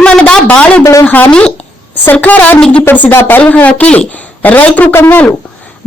ಪ್ರಮಾಣದ ಬಾಳೆ ಬೆಳೆ ಹಾನಿ ಸರ್ಕಾರ ನಿಗದಿಪಡಿಸಿದ ಪರಿಹಾರ ಕೇಳಿ ರೈತರು ಕಂಗಾಲು.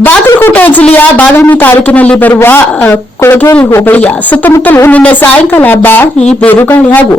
ಬಾಗಲಕೋಟೆ ಜಿಲ್ಲೆಯ ಬಾದಾಮಿ ತಾಲೂಕಿನಲ್ಲಿ ಬರುವ ಕೊಳಗೇರಿ ಹೋಬಳಿಯ ಸುತ್ತಮುತ್ತಲು ನಿನ್ನೆ ಸಾಯಂಕಾಲ ಭಾರಿ ಬೇರುಗಾಳಿ ಹಾಗೂ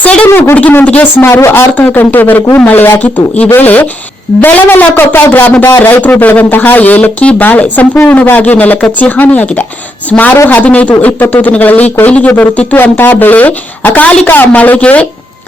ಸಿಡಿಲು ಗುಡುಗಿನೊಂದಿಗೆ ಸುಮಾರು ಅರ್ಧ ಗಂಟೆವರೆಗೂ ಮಳೆಯಾಗಿತ್ತು. ಈ ವೇಳೆ ಬೆಳವಲಕೊಪ್ಪ ಗ್ರಾಮದ ರೈತರು ಬೆಳೆದಂತಹ ಏಲಕ್ಕಿ ಬಾಳೆ ಸಂಪೂರ್ಣವಾಗಿ ನೆಲಕಚ್ಚಿ ಹಾನಿಯಾಗಿದೆ. ಸುಮಾರು ಹದಿನೈದು, ಇಪ್ಪತ್ತು ದಿನಗಳಲ್ಲಿ ಕೊಯ್ಲಿಗೆ ಬರುತ್ತಿತ್ತು ಅಂತಹ ಬೆಳೆ ಅಕಾಲಿಕ ಮಳೆಗೆ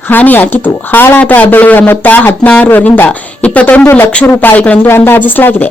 ಹಾನಿಯಾಗಿದ್ದು. ಹಾಳಾದ ಬೆಳೆಯ ಮೊತ್ತ ಹದಿನಾರರಿಂದ ಇಪ್ಪತ್ತೊಂದು ಲಕ್ಷ ರೂಪಾಯಿಗಳೆಂದು ಅಂದಾಜಿಸಲಾಗಿದೆ.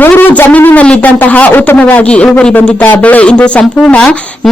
ಮೂರು ಜಮೀನಿನಲ್ಲಿದ್ದಂತಹ ಉತ್ತಮವಾಗಿ ಇಳುವರಿ ಬಂದಿದ್ದ ಬೆಳೆ ಇಂದು ಸಂಪೂರ್ಣ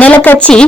ನೆಲಕಚ್ಚಿ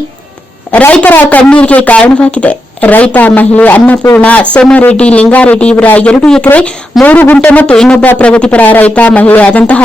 ರೈತರ ಕಣ್ಣೀರಿಗೆ ಕಾರಣವಾಗಿದೆ. ರೈತ, ಮಹಿಳೆ, ಅನ್ನಪೂರ್ಣ, ಸೋಮರೆಡ್ಡಿ, ಲಿಂಗಾರೆಡ್ಡಿ ಇವರ ಎರಡು ಎಕರೆ, ಮೂರು ಗುಂಟೆ ಮತ್ತು ಇನ್ನೊಬ್ಬ ಪ್ರಗತಿಪರ ರೈತ ಮಹಿಳೆಯಾದಂತಹ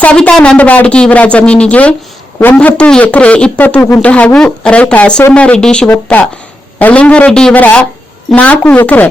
ಸವಿತಾ ನಂದವಾಡಗಿ ಇವರ ಜಮೀನಿಗೆ ಒಂಬತ್ತು ಎಕರೆ ಇಪ್ಪತ್ತು ಗುಂಟೆ ಹಾಗೂ ರೈತ ಸೋಮರೆಡ್ಡಿ ಶಿವಪ್ಪ ಲಿಂಗಾರೆಡ್ಡಿ ಇವರ ನಾಲ್ಕು ಎಕರೆ.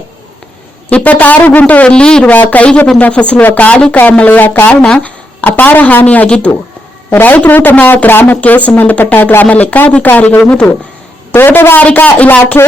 ಇಪ್ಪತ್ತಾರು ಗುಂಟೆಯಲ್ಲಿ ಇರುವ ಕೈಗೆ ಬಂದ ಫಸಲು ಅಕಾಲಿಕ ಮಳೆಯ ಕಾರಣ ಅಪಾರ ಹಾನಿಯಾಗಿದ್ದು, ರೈತರು ತಮ್ಮ ಗ್ರಾಮಕ್ಕೆ ಸಂಬಂಧಪಟ್ಟ ಗ್ರಾಮ ಲೆಕ್ಕಾಧಿಕಾರಿಗಳು ಮತ್ತು ತೋಟಗಾರಿಕಾ ಇಲಾಖೆ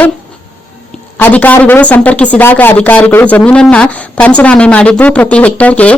ಅಧಿಕಾರಿಗಳು ಸಂಪರ್ಕಿಸಿದಾಗ ಅಧಿಕಾರಿಗಳು ಜಮೀನನ್ನ ಪಂಚನಾಮೆ ಮಾಡಿದ್ದು, ಪ್ರತಿ ಹೆಕ್ಟರ್ಗೆ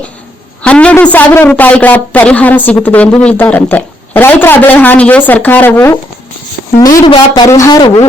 ಹನ್ನೆರಡು ಸಾವಿರ ರೂಪಾಯಿಗಳ ಪರಿಹಾರ ಸಿಗುತ್ತದೆ ಎಂದು ಹೇಳಿದ್ದಾರಂತೆ. ರೈತರ ಬೆಳೆ ಹಾನಿಗೆ ಸರ್ಕಾರವು ನೀಡುವ ಪರಿಹಾರವು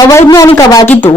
ಅವೈಜ್ಞಾನಿಕವಾಗಿದ್ದು,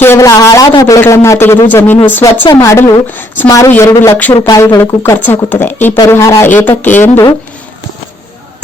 ಕೇವಲ ಹಾಳಾದ ಬೆಳೆಗಳನ್ನು ತೆಗೆದು ಜಮೀನು ಸ್ವಚ್ಛ ಮಾಡಲು ಸುಮಾರು ಎರಡು ಲಕ್ಷ ರೂಪಾಯಿಗಳಿಗೂ ಖರ್ಚಾಗುತ್ತದೆ. ಈ ಪರಿಹಾರ ಏತಕ್ಕೆ ಎಂದು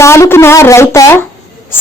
ತಾಲೂಕಿನ ರೈತ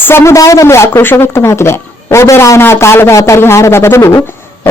ಸಮುದಾಯದಲ್ಲಿ ಆಕ್ರೋಶ ವ್ಯಕ್ತವಾಗಿದೆ. ಓಬೆರಾಯನ ಕಾಲದ ಪರಿಹಾರದ ಬದಲು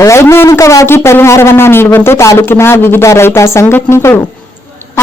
ವೈಜ್ಞಾನಿಕವಾಗಿ ಪರಿಹಾರವನ್ನ ನೀಡುವಂತೆ ತಾಲೂಕಿನ ವಿವಿಧ ರೈತ ಸಂಘಟನೆಗಳು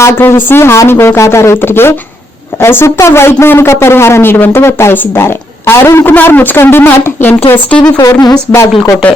ಆಗ್ರಹಿಸಿ ಹಾನಿಗೊಳಗಾದ ರೈತರಿಗೆ ಸೂಕ್ತ ವೈಜ್ಞಾನಿಕ ಪರಿಹಾರ ನೀಡುವಂತೆ ಒತ್ತಾಯಿಸಿದ್ದಾರೆ. Arun Kumar Muchkandi Math NKS TV four news Bagalkote